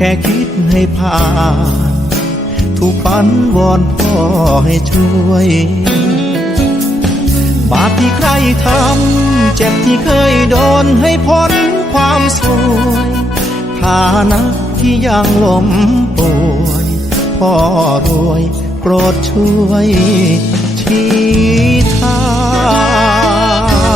แค่คิดให้ผ่าน ถูกปันวอนพ่อให้ช่วย บาปที่ใครทำเจ็บที่เคยโดนให้พ้นความสวยฐานะที่ยังล้มป่วยพ่อรวยโปรดช่วยชี้ทา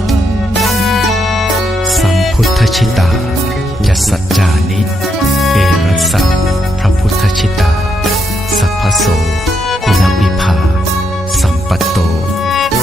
งสัมพุทธชิตา จะสัจจานิ เอรัสสะพระพุทธชิตา สัพพโสคุณวิภา สัมปัตโต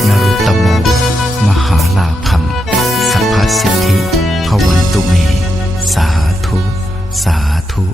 นรุตตโม มหาลาพัง สัพพสิทธิพวันตุเม สาธุ สาธุ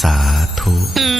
สาธุ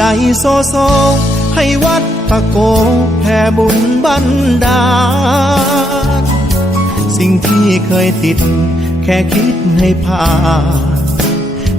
ใจโซโซ ให้วัดตะโกแผ่บุญบันดาลสิ่งที่เคยติด แค่คิดให้ผ่าน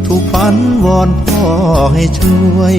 ถูกปันวอนพ่อให้ช่วย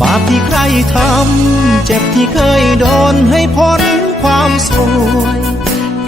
บาปที่ใครทำ เจ็บที่เคยโดนให้พ้นความสวย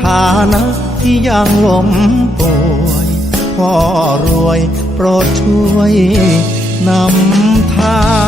ฐานะที่ยังล้มป่วยพ่อรวยโปรดช่วย นำทาง